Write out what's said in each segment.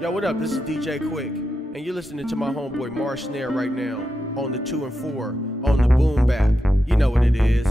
Yo, what up? This is DJ Quik, and you're listening to my homeboy Mar Snare right now on the 2 and 4 on the Boom Bap. You know what it is.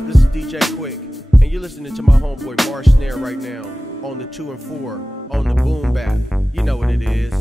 Up? This is DJ Quik, and you're listening to my homeboy Mar Snare right now on the 2 and 4 on the Boom Bap. You know what it is.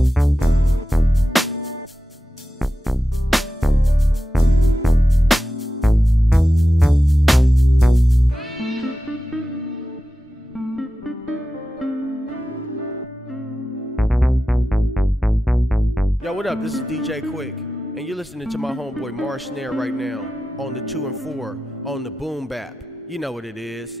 What up? This is DJ Quik, and you're listening to my homeboy Mar Snare right now on the 2 and 4 on the Boom Bap. You know what it is.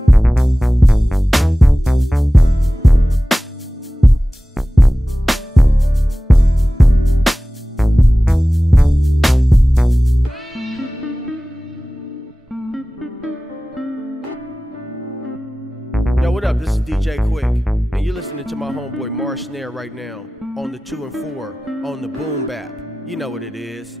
What up? This is DJ Quik, and you're listening to my homeboy Mar Snare right now on the 2 and 4 on the Boom Bap. You know what it is.